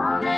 I'll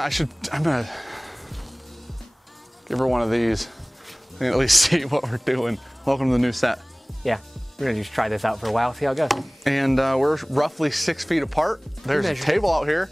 Yeah, I should. I'm gonna give her one of these. and at least see what we're doing. Welcome to the new set. Yeah, we're gonna just try this out for a while, see how it goes. And uh, we're roughly six feet apart. There's a table out here.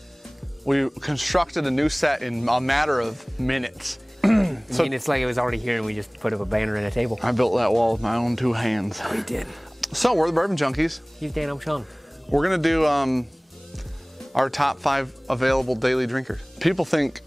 We constructed a new set in a matter of minutes. I mean, it's like it was already here and we just put up a banner and a table. I built that wall with my own two hands. We did. So we're the Bourbon Junkies. He's Dan, I'm Sean. We're gonna do um, our top five available daily drinkers. People think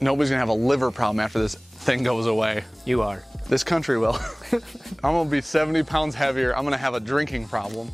nobody's gonna have a liver problem after this thing goes away. You are. This country will. I'm gonna be 70 pounds heavier. I'm gonna have a drinking problem.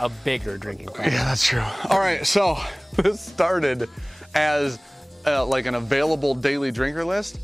A bigger drinking problem. Yeah, that's true. All right, so this started as uh, like an available daily drinker list,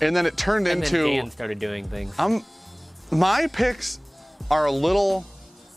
and then it turned And into Dan started doing things. I'm my picks are a little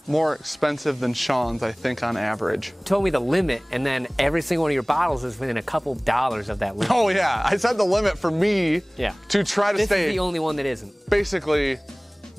more expensive than Sean's, I think, on average. told me the limit, and then every single one of your bottles is within a couple dollars of that limit. Oh yeah, I set the limit for me Yeah. to try to stay. this stay is the only one that isn't. basically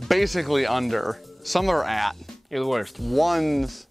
basically under. Some are at. You're the worst. One's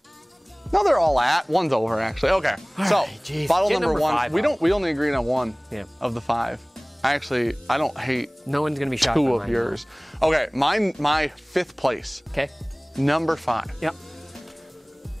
no, they're all at. One's over actually. Okay. so right, bottle number, number one. five we don't we only agreed on one Yeah. of the five. I actually I don't hate No one's gonna be shocked. two of yours. Okay, mine my fifth place, Okay. Number five, Yep.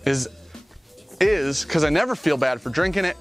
is is because I never feel bad for drinking it.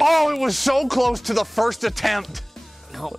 Oh, it was so close to the first attempt. No.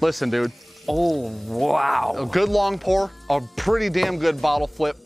Listen, dude. Oh wow. A good long pour, a pretty damn good bottle flip.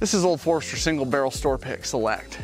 This is Old Forester single barrel store pick select.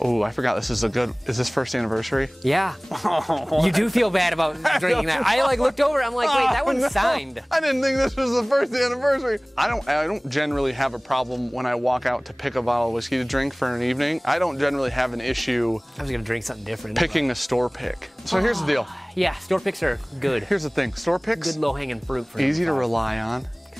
Oh, oh, I forgot this is a good. Is this first anniversary? Yeah. you do feel bad about drinking that. I like looked over. I'm like, wait, that Oh, one's no. signed. I didn't think this was the first anniversary. I don't. I don't generally have a problem when I walk out to pick a bottle of whiskey to drink for an evening. I don't generally have an issue I was gonna drink something different. picking a store pick. So here's the deal. Ah, yeah, store picks are good. Here's the thing. Store picks Good low hanging fruit for easy to rely on.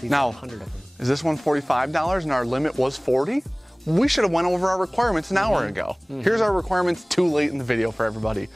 Now, of them. Is this one $45 and our limit was 40? We should have went over our requirements an hour ago. Here's our requirements too late in the video for everybody.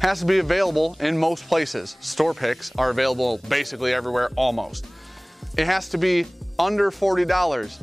Has to be available in most places. Store picks are available basically everywhere almost. It has to be under $40.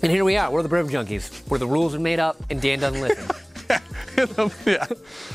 And here we are. We're the Bourbon Junkies, where the rules are made up and Dan doesn't listen. yeah.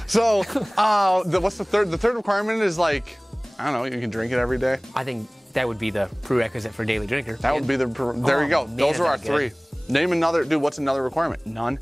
So, uh, the, what's the third? The third requirement is like, I don't know, you can drink it every day. I think that would be the prerequisite for daily drinker. That would be the, there Oh, you go. man, Those are our that's good. three. Name another, dude, what's another requirement? None.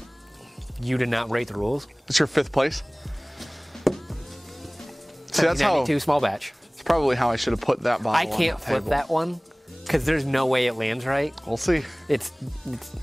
You did not rate the rules. It's your fifth place. See, that's how, 1992 small batch. it's probably how I should have put that bottle I can't flip table. that one because there's no way it lands right. We'll see. It's it's,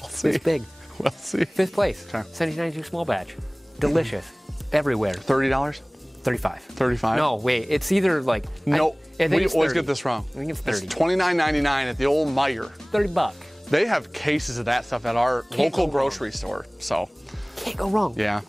We'll see. it's big. We'll see. Fifth place. Okay. 1792 small batch. Delicious. Everywhere. Thirty dollars. 35. Thirty-five. No, wait. It's either like. I- Nope. I, think we always 30. get this wrong. I think it's 30. It's twenty-nine ninety-nine at the old Meijer. 30 buck. They have cases of that stuff at our Can't local grocery store. So, Can't go wrong. yeah.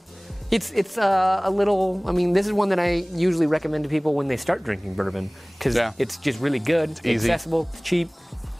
It's it's uh, a little. I mean, this is one that I usually recommend to people when they start drinking bourbon because Yeah. it's just really good, it's easy. accessible, it's cheap,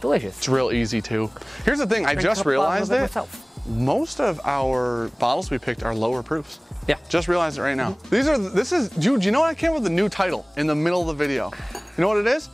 delicious. It's real easy too. Here's the thing. I a just realized it. myself. Most of our bottles we picked are lower proofs. Yeah. Just realized it right now. These are, this is, dude, you know what? I came up with a new title in the middle of the video. You know what it is?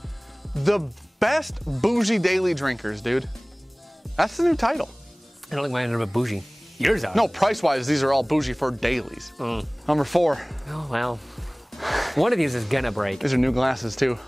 The best bougie daily drinkers, dude. That's the new title. I don't think mine are a bougie. Yours are. No, price wise, these are all bougie for dailies. Mm. Number four, Oh well. One of these is gonna break. these are new glasses too.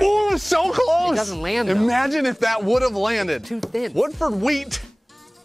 Oh, so close. It doesn't land, though. Imagine if that would have landed. Too thin. Woodford wheat.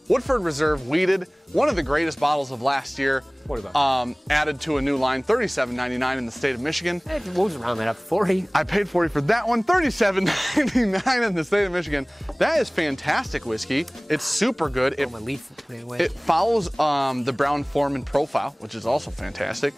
Woodford Reserve Wheated, one of the greatest bottles of last year. What about? Um, added to a new line, $37.99 in the state of Michigan. We'll just round that up 40. I paid 40 for that one, $37.99 in the state of Michigan. That is fantastic whiskey. It's super good. It, My leaf away. it follows um, the Brown-Forman profile, which is also fantastic.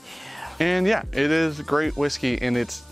And yeah, it is great whiskey, and it's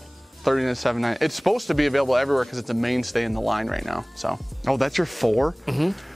39.79. It's supposed to be available everywhere because it's a mainstay in the line right now. So, oh, that's your 4 Mm-hmm.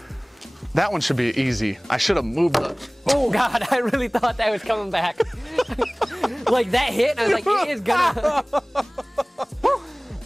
That one should be easy. I should have moved the. Oh God, I really thought that was coming back. like that hit, and I was like, it is gonna.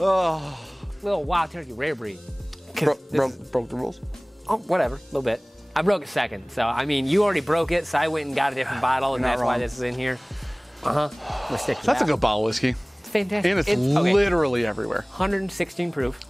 oh. Little wild turkey rare breed. 'Cause Bro, this bro, is- broke the rules. oh, whatever, a little bit. I broke it second, so I mean, you already broke it, so I went and got a different bottle, and You're not that's why this is in here. Uh huh. I'm gonna stick to That's a good bottle of whiskey, It's fantastic. and it's, okay, literally everywhere. 116 proof,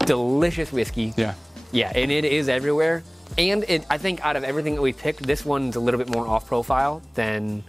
delicious whiskey. Yeah. Yeah, and it is everywhere. And it, I think out of everything that we picked, this one's a little bit more off profile than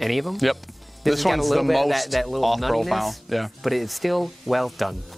any of them. Yep. This, This has got one's a little the bit most that, that little off profile. Yeah. But it's still well done.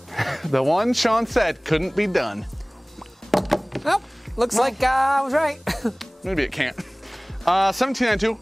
The one Sean said couldn't be done. Well, looks like uh, I was right. Maybe it can't. Uh, 1792,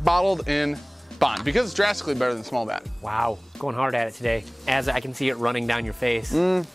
bottled in bond because it's drastically better than small bat. wow, going hard at it today. As I can see it running down your face. Mm.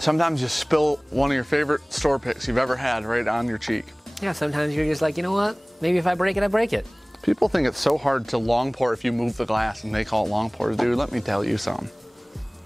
Sometimes you spill one of your favorite store picks you've ever had right on your cheek. Yeah, sometimes you're just like, you know what? Maybe if I break it, I break it. People think it's so hard to long pour if you move the glass and they call it long pour. Dude, let me tell you something.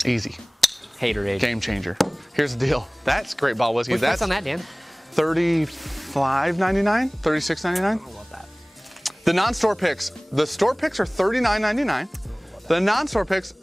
Easy. Haterade. Game changer. Here's the deal. That's great bottle whiskey. What's That's on that, Dan? $35.99, $36.99. I love that. The non-store picks, the store picks are $39.99. The non-store picks,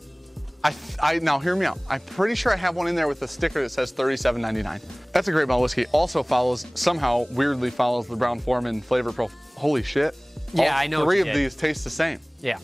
I, I now hear me out. I'm pretty sure I have one in there with a sticker that says $37.99. That's a great bottle of whiskey. Also follows somehow weirdly follows the Brown-Forman flavor profile. Holy shit! Yeah, All I know what Three of did. these taste the same. Yeah.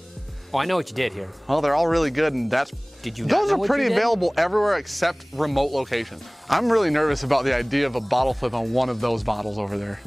Oh, I know what you did here. Well, they're all really good, and that's. Did you Those know are pretty available everywhere except remote locations. I'm really nervous about the idea of a bottle flip on one of those bottles over there.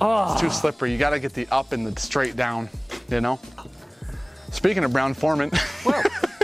Oh, It's too ah. slippery. You got to get the up and the straight down. You know. Speaking of Brown-Forman, well,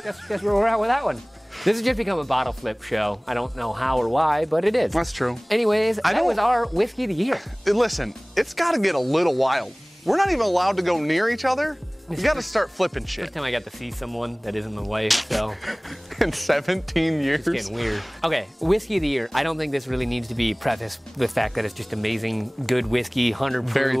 guess, guess where we're at with that one. This has just become a bottle flip show. I don't know how or why, but it is. that's true. Anyways, I that was our whiskey of the year. Listen, it's got to get a little wild. We're not even allowed to go near each other. You got to start flipping First shit. time I got to see someone that isn't my wife, so In 17 years. it's getting weird. Okay, whiskey of the year. I don't think this really needs to be prefaced with the fact that it's just amazing, good whiskey, 100 proof, Very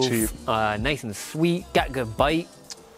cheap. Uh, nice and sweet, got good bite,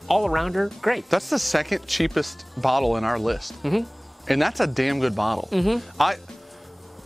all around her, great. That's the second cheapest bottle in our list. Mm-hmm. And that's a damn good bottle. I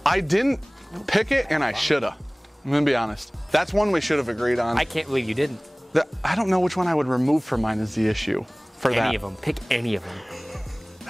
I didn't pick it and I shoulda. I'm gonna be honest. That's one we should have agreed on. I can't believe you didn't. The- I don't know which one I would remove from mine is the issue. For Any that. of them, pick any of them.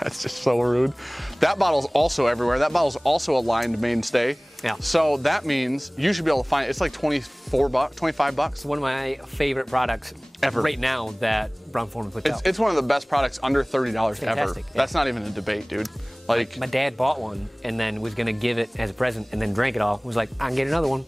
That's just so rude. That bottle's also everywhere. That bottle's also a lined mainstay. Yeah. So that means you should be able to find it. It's like 24 bucks, 25 bucks. One of my favorite products Ever. right now that Brown-Forman puts It's, out. it's one of the best products under $30 ever. Yeah. That's not even a debate, dude. Like, my dad bought one and then was gonna give it as a present and then drank it all. Was like, I can get another one.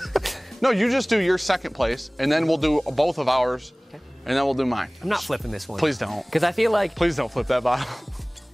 no, you just do your second place, and then we'll do both of ours, and then we'll do mine. I'm not flipping this one. Please don't. Because I feel like, Please don't flip that bottle.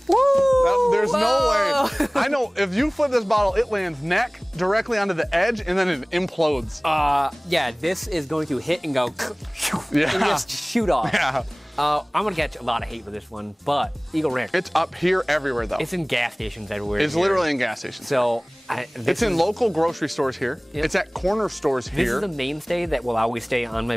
Woo, there's no way. I know if you flip this bottle, it lands neck directly onto the edge, and then it implodes. Uh, yeah, this is going to hit and go, Yeah. and just shoot off. yeah. Uh, I'm gonna catch a lot of hate for this one, but Eagle Rare. It's up here everywhere, though. It's in gas stations everywhere. It's here. literally in gas stations. So I, It's in is- local grocery stores here. Yep. It's at corner stores here. This is the mainstay that will always stay on my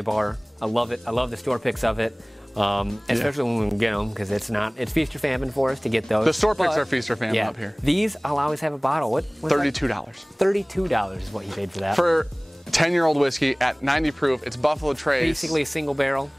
bar. I love it. I love the store picks of it, um, especially when we get them because it's not. It's feast or famine for us to get those. The store picks But, are feast or famine yeah, up here. These I'll always have a bottle. What? what's that? Thirty-two dollars Thirty-two dollars is what you paid for that. for ten-year-old whiskey at 90 proof. It's Buffalo Trace. basically a single barrel.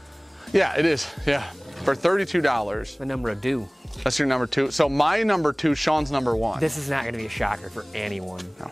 Yeah, it is. Yeah, for thirty-two dollars. The number of do. That's your number two. So my number two, Sean's number one. This is not going to be a shocker for anyone. No.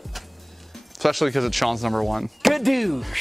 Especially because it's Sean's number one. Good dude.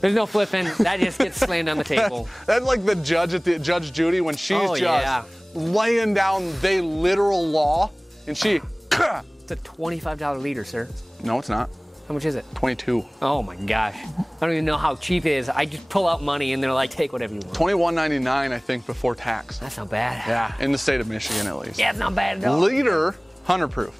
There's no flipping. That just gets slammed on the table. That's like the judge at the Judge Judy when she's Oh, just yeah. laying down the literal law, and she. It's a $25 liter, sir. no, it's not. How much is it? 22. Oh my gosh. I don't even know how cheap it is. I just pull out money and they're like, take whatever you want. 21.99, I think, before tax. That's not bad. Yeah, in the state of Michigan at least. Yeah, it's not bad at all. Liter, 100 proof.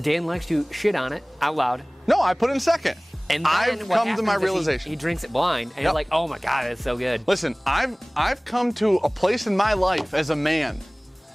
Dan likes to shit on it out loud. No, I put in second. And then I've come to my is he- realization. He, drinks it blind, and Yep. you're like, oh my god, it's so good. Listen, I've I've come to a place in my life as a man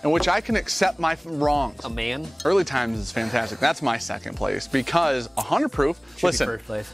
in which I can accept my wrongs. A man Early times is fantastic. That's my second place because 100 proof. should listen, first place.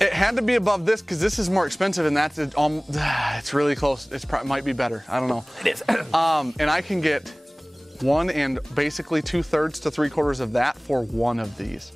it had to be above this because this is more expensive and that's it, um, it's really close. It's probably might be better. I don't know. It is. Um, and I can get one and basically two thirds to three quarters of that for one of these,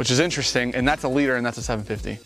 which is interesting. And that's a liter and that's a 750.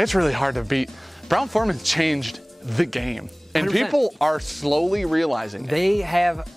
It's really hard to beat. Brown-Forman's changed the game, and 100%. people are slowly realizing it. they have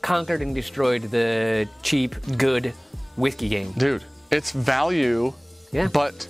conquered and destroyed the cheap, good whiskey game. Dude, it's value, Yeah. but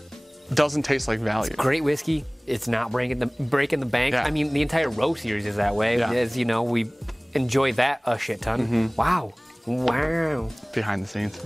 doesn't taste like value. Great whiskey. It's not breaking the breaking the bank. Yeah. I mean, the entire row series is that way. Yeah. Mm-hmm. As you know, we enjoy that a shit ton. Wow. Wow. Behind the scenes.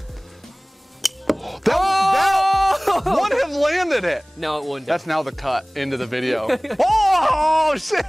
Would have landed it. No, it wouldn't. That's now the cut into the video. oh shit!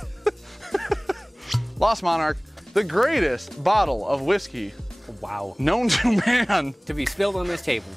Lost Monarch, the greatest bottle of whiskey wow. known to man. To be spilled on this table.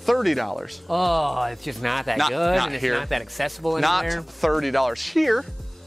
Thirty dollars, Oh, it's just not that Not- good, not and it's here. not that accessible in here. not thirty dollars here.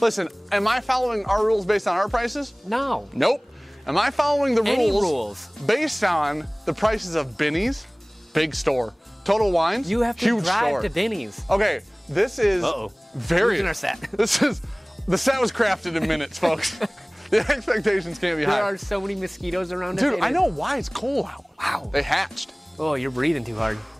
Listen, am I following our rules based on our prices? No. Nope. Am I following the rules, rules. based on the prices of Binny's, big store, Total Wines, You have to huge drive store. to Denny's. Okay, this is Uh-oh. very. Losing our set. This is the set was crafted in minutes, folks. the expectations can't be There high. are so many mosquitoes around. Dude, it I know why it's cold out. Wow. They hatched. Oh, you're breathing too hard.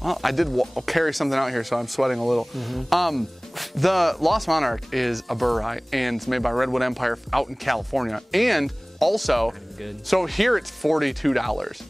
Well, I did wa- carry something out here, so I'm sweating a little. Mm-hmm. Um, the Lost Monarch is a burr rye, and it's made by Redwood Empire out in California. And also, good. so here it's $42.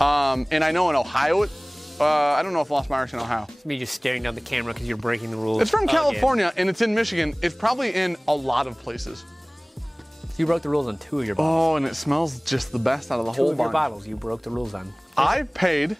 Um, and I know in Ohio, it, uh, I don't know if Lost Monarch's in Ohio. It's me just staring down the camera because you're breaking the rules. It's from again. California, and it's in Michigan. It's probably in a lot of places. You broke the rules on two of your bottles. Oh, and it smells just the best out of the two whole of your bunch. bottles you broke the rules on. I paid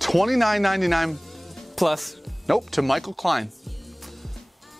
$29.99 Plus, Nope, to Michael Klein.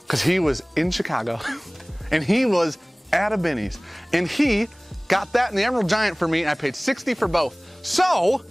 Because he was in Chicago and he was at a Binny's. And he got that in the Emerald Giant for me, and I paid 60 for both. So,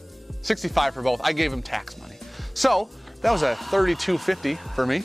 65 for both. I gave him tax money. So, that was a 32.50 for me.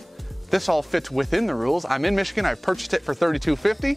This all fits within the rules. I'm in Michigan. I purchased it for 32.50.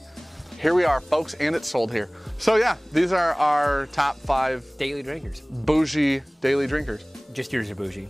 Here we are, folks, and it's sold here. So yeah, these are our top five daily drinkers. bougie daily drinkers. Just yours are bougie.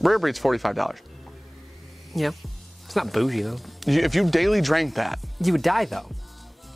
Rare Breed's $45. Yeah. It's not bougie though. You, if you daily drank that, You would die though.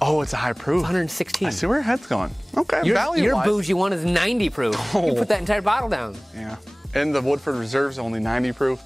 Oh, it's a high proof. 116. I see where your head's going. Okay, Your, value your bougie one is 90 proof. You Oh. put that entire bottle down. Yeah. And the Woodford Reserve's only 90 proof.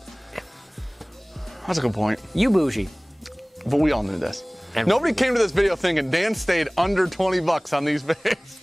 That's a good point. You bougie. But we all knew this. Everyone Nobody came to this video thinking Dan stayed under 20 bucks on these bags.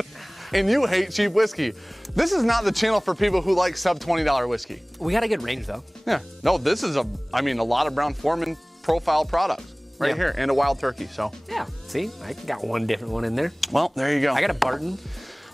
and you hate cheap whiskey. This is not the channel for people who like sub $20 whiskey. We got a good range though. Yeah. No, this is a, I mean, a lot of Brown-Forman profile products right Yeah. here and a wild turkey. So, Yeah. See, I got one different one in there. well, there you go. I got a Barton.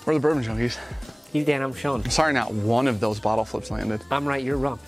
We're the bourbon junkies. He's Dan, I'm Sean. Sorry, not one of those bottle flips landed. I'm right, you're wrong.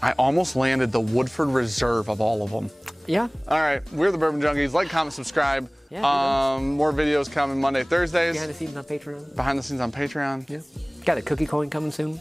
I almost landed the Woodford Reserve of all of them. Yeah. All right, we're the Bourbon Junkies. Like, comment, subscribe. Yeah, um, more videos coming Monday, Thursdays. Behind the scenes on Patreon. Behind the scenes on Patreon. Yeah. Got a cookie coin coming soon.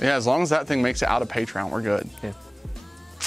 Yeah, as long as that thing makes it out of Patreon, we're good. Yeah.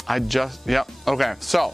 I just, yep. Okay, so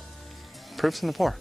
proofs in the pour.